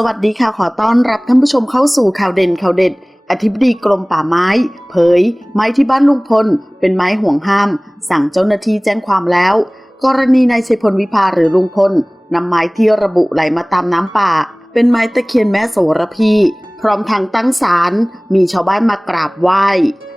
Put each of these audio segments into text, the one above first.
สวัสดีค่ะขอต้อนรับท่านผู้ชมเข้าสู่ข่าวเด่นข่าวเด็ด อธิบดีกรมป่าไม้ เผย ไม้ที่บ้านลุงพล เป็นไม้ห่วงห้าม สั่งเจ้าหน้าที่แจ้งความแล้ว กรณีนายชัยพลวิภาหรือลุงพลนำไม้ที่ระบุไหลมาตามน้ำป่า เป็นไม้ตะเคียนแม่โสระพี พร้อมทางตั้งศาลมีชาวบ้านมากราบไหว้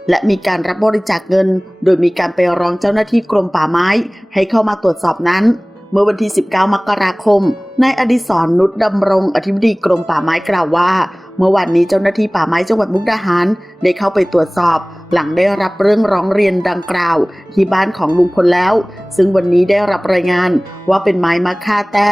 และมีการรับบริจาคเงิน โดยมีการไปร้องเจ้าหน้าที่กรมป่าไม้ ให้เข้ามาตรวจสอบนั้น เมื่อวันที่ 19 มกราคม นายอดิศรนุชดำรงอธิบดีกรมป่าไม้กล่าวว่า เมื่อวันนี้เจ้าหน้าที่ป่าไม้จังหวัดมุกดาหารได้เข้าไปตรวจสอบ หลังได้รับเรื่องร้องเรียนดังกล่าว ที่บ้านของลุงพลแล้ว ซึ่งวันนี้ได้รับรายงานว่าเป็นไม้มะค่าแต้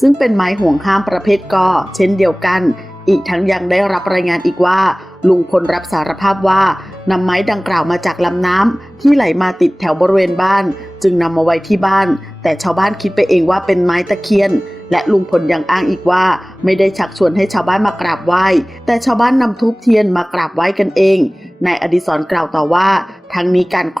ซึ่งเป็นไม้ห่วงห้ามประเภทกอเช่นเดียวกัน อีกทั้งยังได้รับรายงานอีกว่า ลุงพลรับสารภาพว่านำไม้ดังกล่าวมาจากลำน้ำที่ไหลมาติดแถวบริเวณบ้าน จึงนำมาไว้ที่บ้าน แต่ชาวบ้านคิดไปเองว่าเป็นไม้ตะเคียน และลุงพลยังอ้างอีกว่า ไม่ได้ชักชวนให้ชาวบ้านมากราบไหว้ แต่ชาวบ้านนำทูบเทียนมากราบไหว้กันเองนายอดิศรกล่าวต่อว่า ทั้งนี้การค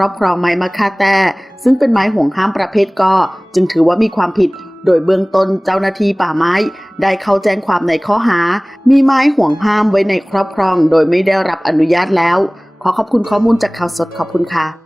รอบครองไม้มะค่าแต้ซึ่งเป็นไม้ห่วงห้ามประเภทกอจึงถือว่ามีความผิดโดยเบื้องต้นเจ้าหน้าที่ป่าไม้ ได้เข้าแจ้งความในข้อหา มีไม้ห่วงห้ามไว้ในครอบครอง โดยไม่ได้รับอนุญาตแล้ว ขอขอบคุณข้อมูลจากข่าวสดขอบคุณค่ะ